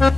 Ben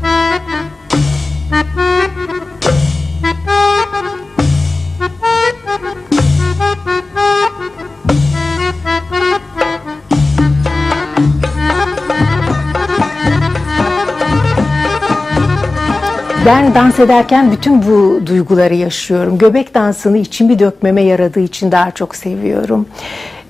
dans ederken bütün bu duyguları yaşıyorum. Göbek dansını içimi dökmeme yaradığı için daha çok seviyorum.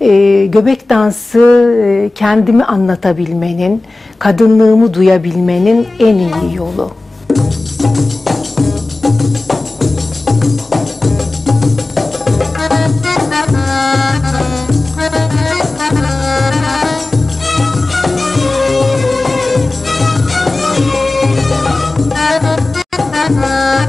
Ee, göbek dansı e, kendimi anlatabilmenin, kadınlığımı duyabilmenin en iyi yolu.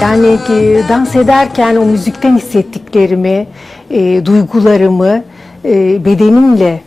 Yani e, dans ederken o müzikten hissettiklerimi, e, duygularımı e, bedenimle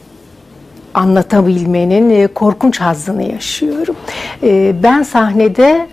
anlatabilmenin e, korkunç hazzını yaşıyorum. E, ben sahnede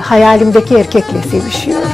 hayalimdeki erkekle sevişiyorum.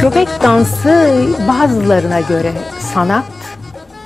Göbek dansı bazılarına göre sanat,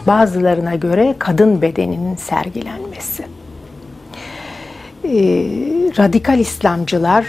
bazılarına göre kadın bedeninin sergilenmesi. Ee, radikal İslamcılar,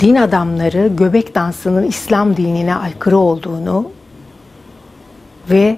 din adamları göbek dansının İslam dinine aykırı olduğunu ve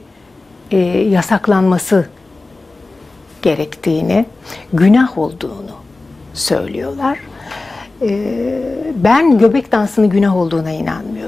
e, yasaklanması gerektiğini, günah olduğunu söylüyorlar. Ee, ben göbek dansının günah olduğuna inanmıyorum.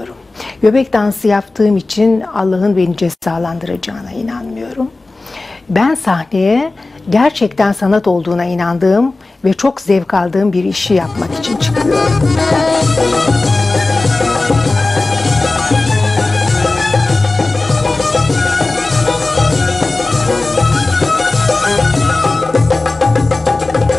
Göbek dansı yaptığım için Allah'ın beni cezalandıracağına inanmıyorum. Ben sahneye gerçekten sanat olduğuna inandığım ve çok zevk aldığım bir işi yapmak için çıkıyorum.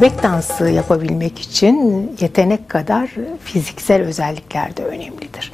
Göbek dansı yapabilmek için yetenek kadar fiziksel özellikler de önemlidir.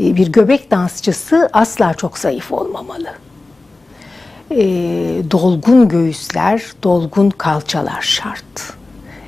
Ee, Bir göbek dansçısı asla çok zayıf olmamalı. Ee, Dolgun göğüsler, dolgun kalçalar şart.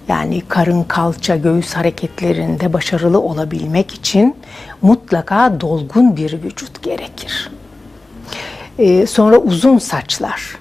Yani karın, kalça, göğüs hareketlerinde başarılı olabilmek için mutlaka dolgun bir vücut gerekir. Ee, Sonra uzun saçlar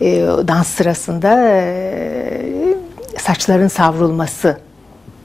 e, dans sırasında e, saçların savrulması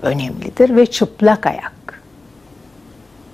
önemlidir ve çıplak ayak.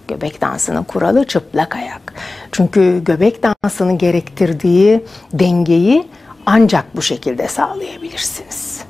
Göbek dansının kuralı çıplak ayak. Çünkü göbek dansının gerektirdiği dengeyi ancak bu şekilde sağlayabilirsiniz.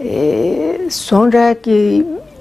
Ee, sonra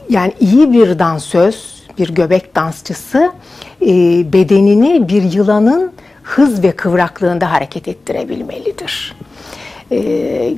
yani iyi bir dansöz, bir göbek dansçısı e, bedenini bir yılanın hız ve kıvraklığında hareket ettirebilmelidir. Ee,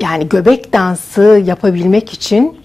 yani göbek dansı yapabilmek için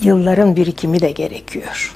yılların birikimi de gerekiyor.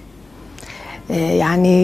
Ee, yani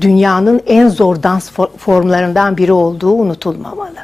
dünyanın en zor dans formlarından biri olduğu unutulmamalı.